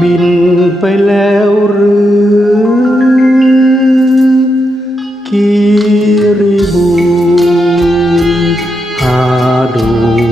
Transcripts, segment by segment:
บินไปแล้วหรือคีรีบูนหาดู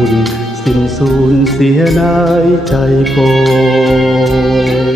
นสิ้นสูญเสียได้ใจปอง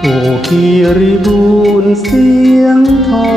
โอ้คีรีบูนเสียงทอ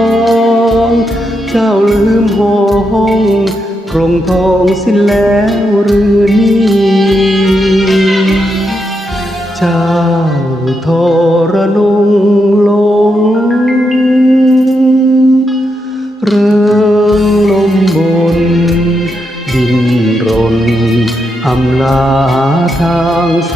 ง เจ้าลืมห้องกรงทองสิ้นแล้วหรือนี่ เจ้าทรนงลง เรื่องลมบน ดินรนอำลาทางเส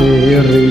รี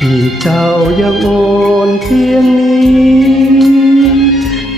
ที่เจ้ายังอ่อนเพียงนี้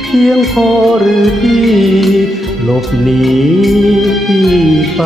เพียงพอหรือที่หลบหนีพี่ไป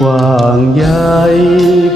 กว้างใหญ่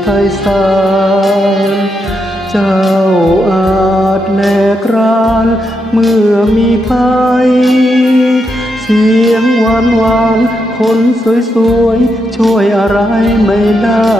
ไพศาลเจ้าอาจแหลกรานเมื่อมีภัย เสียงหวานหวานคนสวยๆ ช่วยอะไรไม่ได้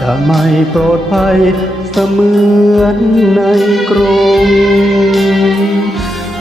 จะไม่ปลอดภัยเสมือนในกรง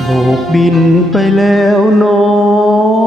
โบกบินไปแล้วหนอคี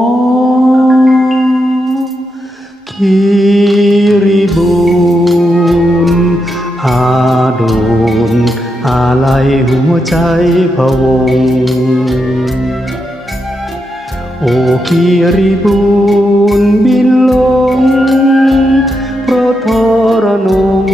อาลัยหัวใจพะวง โอคีริบูนบินลงเพราะทรนง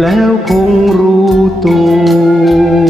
แล้วคงรู้ตัว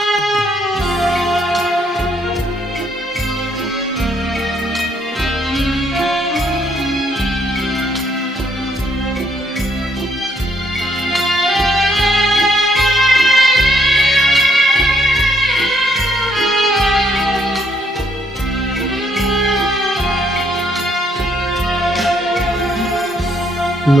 โล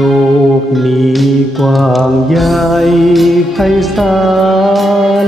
กนี้กว้างใหญ่ไพศาล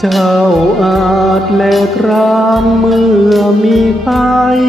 เจ้าอาจแลกรานเมื่อมีภัย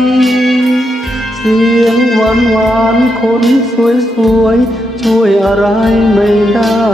เสียงหวานหวานคนสวยสวยช่วยอะไรไม่ได้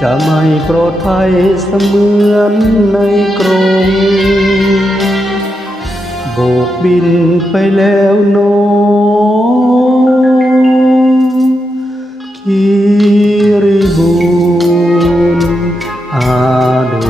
จะไม่ปลอดภัยเสมือนในกรงโบกบินไปแล้วโนอ คีริบุญอาดู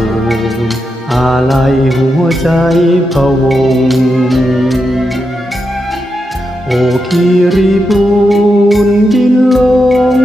นอาลัยหัวใจพะวง โอคีริบุญดินลง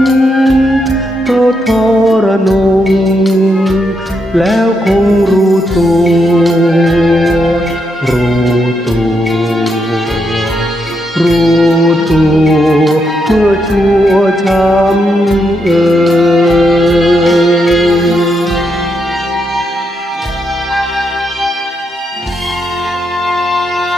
โตทรนง แล้วคงรู้ตัวรู้ตัวรู้ตัว เพื่อชั่วช้ำเอ่ย